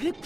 Good.